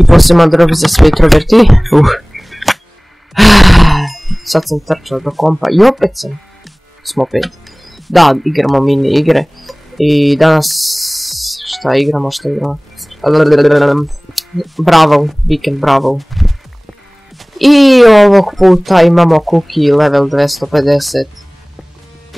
I ima drobi za sve introverti. Uh. Sad sam trčao do kompa i opet sam. Smo opet. Da, igramo mini igre. I danas... Šta igramo, šta igramo? Bravo, Weekend Bravo. I ovog puta imamo cookie level 250.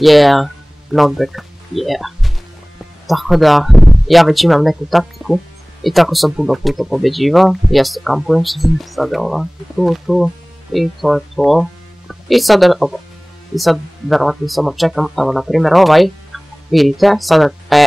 Yeah, knockback, yeah. Tako da, ja već imam neku taktiku. I tako sam puno puta pobeđivao. Jeste, kampujem se. Sada ova, i tu, tu. I to je to. I sada, opa. I sad, verovatno samo čekam, evo, na primjer, ovaj. Vidite, sada, e,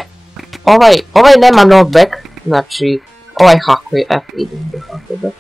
ovaj, ovaj nema knockback. Znači, ovaj hakuje, e, vidim da hakuje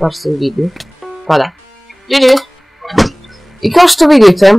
Baš se vidi. Pa da. GG. I kao što vidite,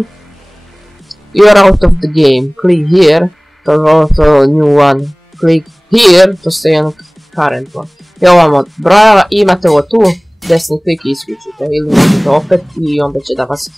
you're out of the game. Click here, to je to new one. Click here, to ste jedan current one. I od brojeva, imate ovo tu, desni klik i isključite. Ili možete opet i onda će da vas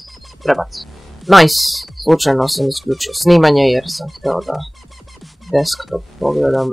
prebaci. Nice. Slučajno sam isključio snimanje jer sam htio da desktop pogledam.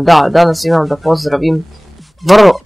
da, danas imam da pozdravim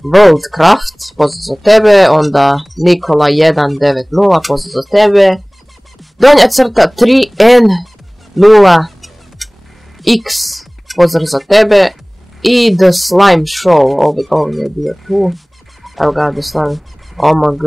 Worldcraft, pozdrav za tebe, onda Nikola190, pozdrav za tebe, donja crta 3N0X, pozdrav za tebe, i The Slime Show, ovdje je bio tu, evo ga da stavim, OMG,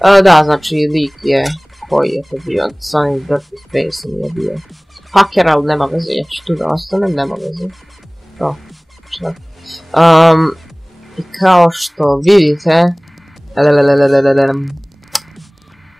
da. da, znači lik je, koji je to bio, Sunny Dirty Face je bio haker, ali nema veze, ja ću tu da ostanem, nema veze, to, šta. Um, I kao što vidite,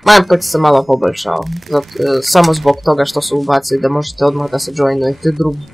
Minecraft se malo poboljšao, e, samo zbog toga što su ubacili da možete odmah da se joinujete drugi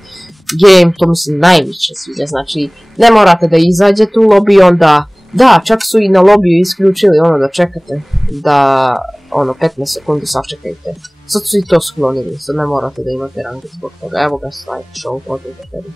game, to mi se najviše sviđa, znači ne morate da izađete u lobby, onda, da, čak su i na lobiju isključili ono da čekate, da, ono, 15 sekundi sačekajte, sad su i to sklonili, sad ne morate da imate rang zbog toga, evo ga slide show, odlično tebi.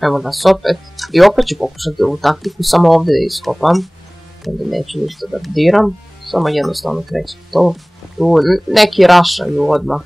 Evo nas opet. I opet ću pokušati ovu taktiku, samo ovdje da iskopam. Onda neću ništa da diram. Samo jednostavno krećem to. Tu neki rašaju odmah.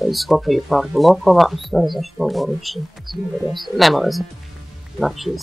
Da iskopaju par blokova. Sve zašto ovo ruči? Nema veze. Znači,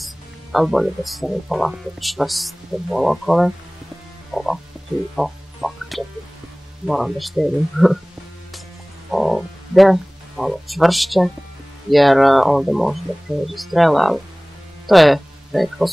ali bolje da stavim ovako čvrste blokove. Ovako, tu, oh, fuck, čekaj. Moram da štedim. Ovdje, malo čvršće jer e, onda može da prođe strela, ali to je rekao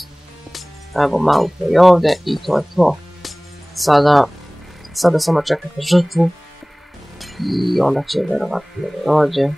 Evo malo i ovdje i to je to. Sada, sada samo čekate žrtvu i onda će verovatno da dođe.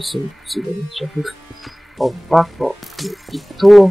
Mislim, sigurno će ovako i, tu.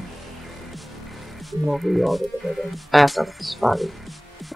Mogu i ovdje da gledam. E, sada se spali.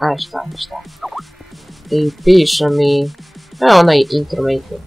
Aj, šta, šta. I piše mi... E, onaj intro maker.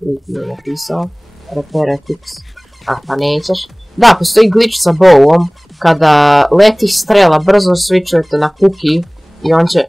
Lik mi je napisao. Reperetix. A, pa nećeš. Da, postoji glitch sa bowom. Kada leti strela, brzo switchujete na cookie i on će...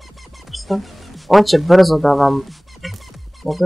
Šta? On će brzo da vam...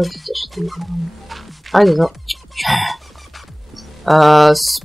ćeš ti. Ajde, do...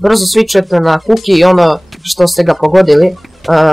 brzo switchujete na cookie i ono što ste ga pogodili,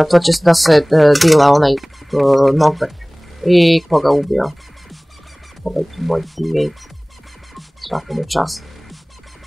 to će da se uh, dila onaj uh, knockback. I koga ubio? Ovaj moj teammate. Svaka mu čast.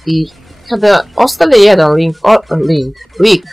I kada ostane jedan link, link, lik,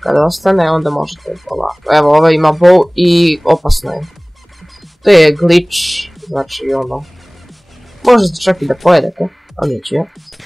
kada ostane onda možete ovako. Evo ovaj ima bow i opasno je. To je glitch, znači ono, možete čak i da pojedete, ja.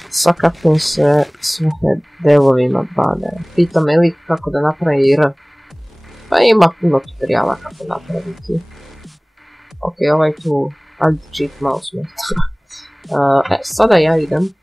Svakakvim se sve delovima bane. Pita me kako da napravi R. Pa ima puno tutoriala kako napraviti. Ok, ovaj tu anti-cheat mouse me. e, sada ja idem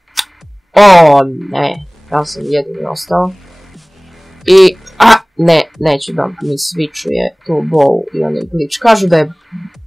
o, ne. Ja sam jedini ostao. I, a, ne, neću da mi switchuje tu bow i onaj glitch. Kažu da je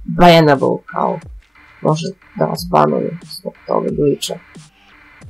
bannable, kao, može da vas banuju zbog toga glitcha.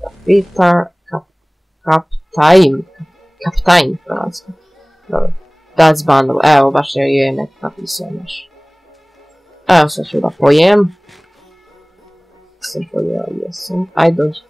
Kapita, kap, kaptajn, kaptajn, francuski. Dobro, that's bannable. Evo, baš je, je nek napisao naš. Evo, sad ću da pojem. Sam pojeo, jesam. Ajde, dođi.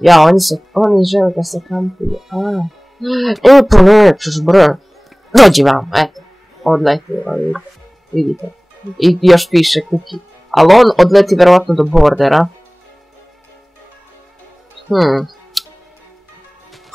Ja, oni se, oni žele da se kampuju, a. E, pa nećeš, bre. Dođi vam, eto. Odleti, ali, vidite. I još piše kuki. Ali on odleti verovatno do bordera. Hmm.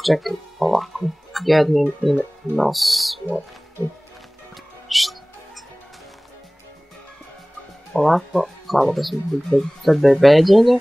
Čekaj, ovako. Getting in nos. Ovako, malo bez, bez bebeđenja.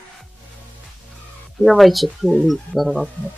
I ovaj će tu lik, verovatno.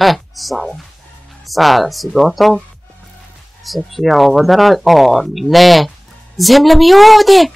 E, sada. Sada si gotov. Sad ću ja ovo da radim. O, ne! Zemlja mi je ovdje!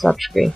Sačekaj.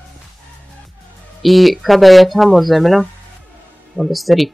I kada je tamo zemlja, onda ste rip.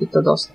I to dosta.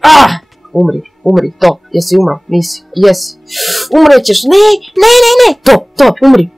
Ah! Umri, umri, to. Jesi umro? Nisi. Jesi. Umrećeš. Ne, ne, ne, ne. To, to, umri.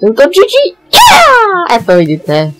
To, to, GG. Ja! Eto vidite.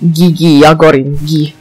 Gi, gi, ja gorim. Gi.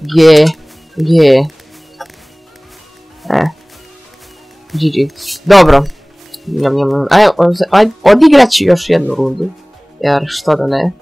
G. G. E. GG. Dobro. Njam, njam, aj, aj, odigrat ću još jednu rundu. Jer što da ne.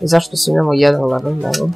Zašto sam imamo jedan level, ne znam.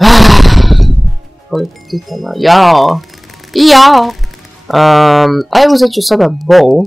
Koliko titana, jao. Jao. Um, aj uzet ću sada bow.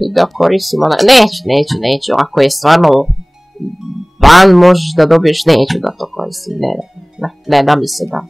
I da koristim ona... Neću, neću, neću. Ako je stvarno van možeš da dobiješ, neću da to koristim. Ne, ne, ne, da mi se da.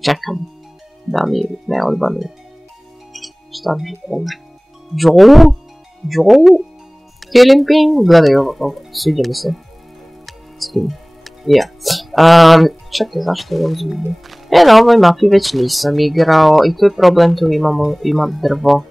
Čekam. Da mi ne odbanu. Šta mi treba? Joe? Joe? Killing Ping? Gledaj ovo, ovo, sviđa mi se. Skin. Ja. Um, čekaj, zašto je ovo? E, na ovoj mapi već nisam igrao i tu je problem, tu imamo, imam drvo.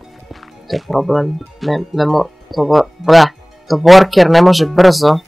To je problem, ne, ne mo, to, vo, ble, to worker ne može brzo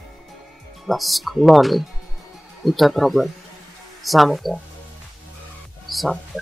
da skloni. I to je problem. Samo to. Samo to.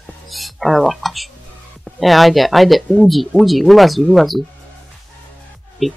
Ajde ovako ću. E, ajde, ajde, uđi, uđi, ulazi, ulazi. Rip.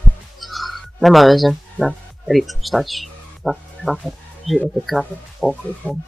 Nema veze, da, rip, šta ćeš? Tako, kratak, život je kratak, okrutan.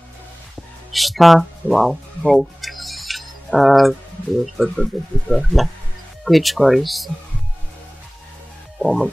Šta? Wow, wow. Uh, ne. Glitch koristi. OMG.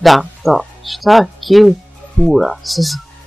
Da, to. Šta? Kill Pura.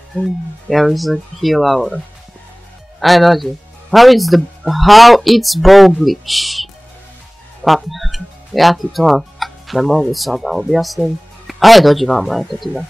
ja mislim Kill Aura. Aj, dođi. How is the how it's bow glitch? Pa, ja ti to ne mogu sada objasnim. Ajde dođi vamo, eto ti da.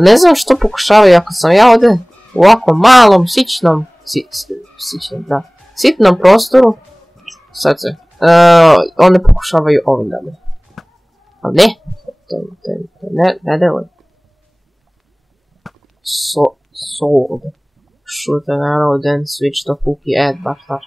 Ne znam što pokušavaju ako sam ja ovdje u ovako malom, sičnom, si, sičnom, da, sitnom prostoru. Sad se, uh, one pokušavaju ovim da me. Ali ne, to, to, to, ne, ne deluje. So, sold shoot an arrow, then switch to cookie add buffer.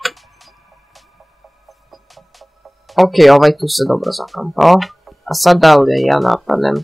Ok, ovaj tu se dobro zakampao. A sad da li ja napadnem?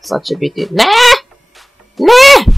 Sad će biti... Ne! Ne!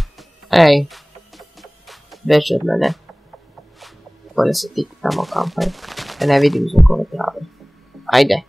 Ej. Beži od mene. Bolje se ti tamo kampaj. Ja ne vidim zvukove trave. Ajde.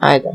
Ajde.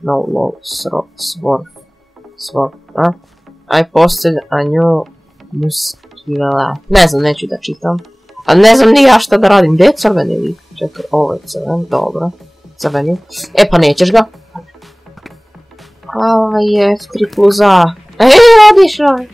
No low sworf. Sworf, a? I posted a new ne znam, neću da čitam. A ne znam ni ja šta da radim. Gdje je crveni lik? Čekaj, ovo je crven, dobro. Crveni. E pa nećeš ga. Ovaj je F3 plus A. E, odišao je.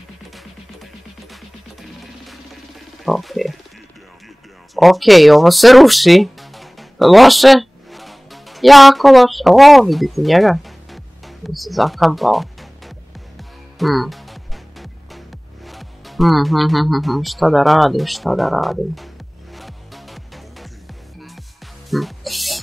Okej. Okej, ovo se ruši. Loše. Jako loše. O, vidite njega. Se zakampao. Hmm. Hmm, hmm, hmm, šta da radim, šta da radim. Hm.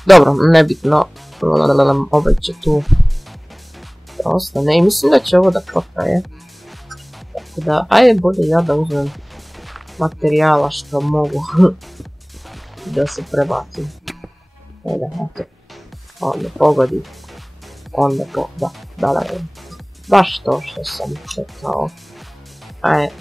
Dobro, nebitno. Ovaj će tu ostane i mislim da će ovo da potraje. Tako da, ajde bolje ja da uzmem materijala što mogu da se prebacim. Ajde, eto. Onda pogodi. Onda po... Da, da, da. Baš to što sam čekao. Ajde,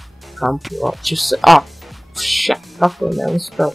kampu, ću se, a, ša, kako je ne uspeo.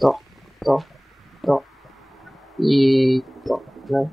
To, to, to, i to,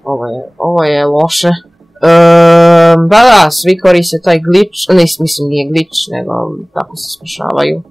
ovo je, ovo je loše. Um, da, svi koriste taj glitch, ne, mislim nije glitch, nego tako se spašavaju.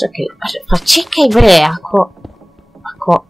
Čekaj, pa čekaj bre, ako, ako,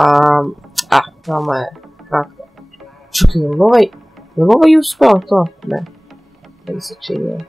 um, a, tamo je. Čekaj, je li ovaj... Je li ovaj uspeo to? Ne. Ne se čini.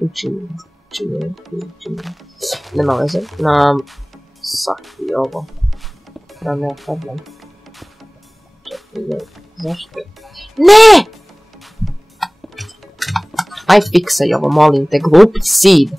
Učinio. Učinio. Učinio. Nema veze. Na... Saki ovo. Da, ne, problem. Čekaj, je, zašto? Ne! Aj fiksaj ovo, molim te, glupi sid.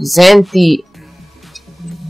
Zenti...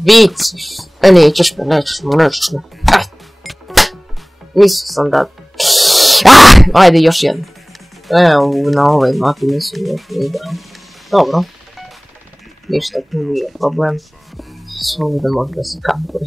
Vic. E, nećeš me, nećeš me, nećeš me. Mislio sam da... Ah, ajde, još jedno. Evo, na ovoj mapi nisu još igrao. Dobro. Ništa tu nije problem. Svuda može da se kampuje.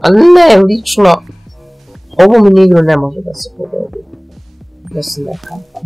Ali ne, lično... Ovu mini igru ne može da se pobedi. Da se ne kampam.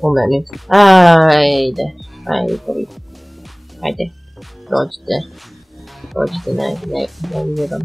U meni. Ajde. Ajde, koji. Ajde. Dođite. Dođite, ne, ne, ne, ne, jedan.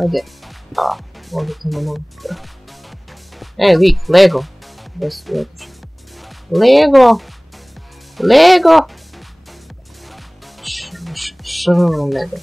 Ajde. A, možete na nogu. E, vi, Lego. Gdje si otišao? Lego! Lego! Što Lego?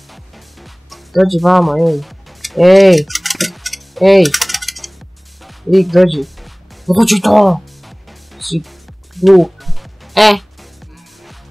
Dođi vamo, ej. Ej! Ej! Lik, dođi. Dođi to! Si glup. E!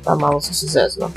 Pa malo sam se zeznao.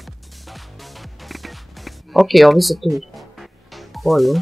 Okej, ovi se tu koju.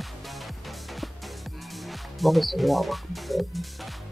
Mogu se ja ovako.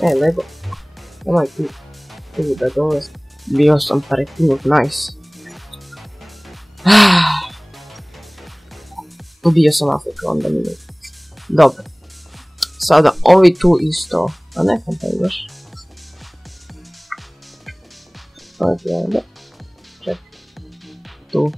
E, Lego. Nemoj tu. Tu da dolaz. Bio sam prekinut, nice. Ubio sam Afriku, onda mi Dobro. Sada, ovi tu isto. A ne, kam pa ideš? Ovdje, ovdje. Čekaj. Tu.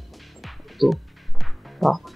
Tu. Tako.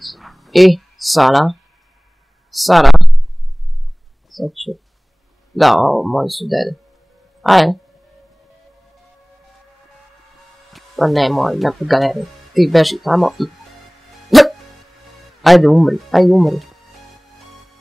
I, Sara. Sara. Sad ću... Da, ovo, moji su dede. Ajde. Pa nemoj, na galeriju. Ti beži tamo i... Ajde, umri, ajde, umri.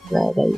Gledaj.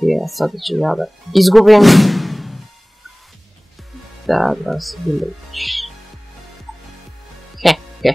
Je, sada ću ja da izgubim. Da, da se bilić. He, he.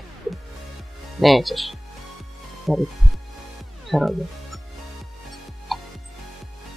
Nećeš. Heri. Herode.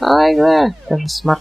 Aj, gle, kaže smrt.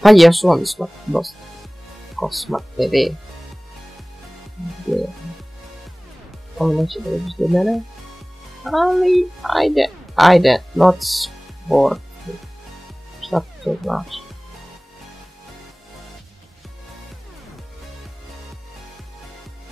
Pa jesu oni smrt, dosta. Ko smrt TV. Gdje? Ovo neće da vidiš do mene. Ali, ajde, ajde, not sport. Šta to znači?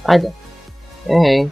Ajde. Ej.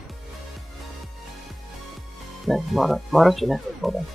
Ne, morat, morat ću nekog podati.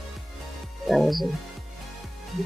Ne znam.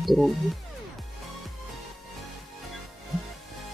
Drugi.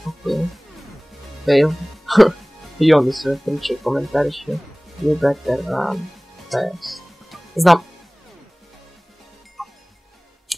Ok. Fail. I oni sve priče komentarišu. You better run fast. Znam.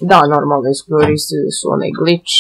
Da, normalno iskoristili su onaj glitch.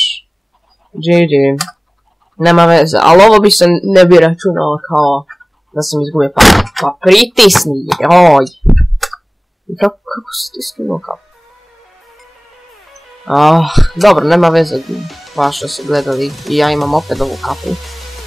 GG. Nema veze, ali ovo bi se ne bi računalo kao da sam izgubio pa, pa pritisni, oj. I kako, kako se ti skinuo kao? Ah, dobro, nema veze, pa što se gledali i ja imam opet ovu kapu.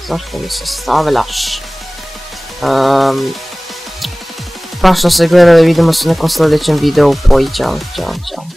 Zašto mi se stavljaš? Um, pa što se gledali, vidimo se u nekom sljedećem videu, poj, čao, čao, čao.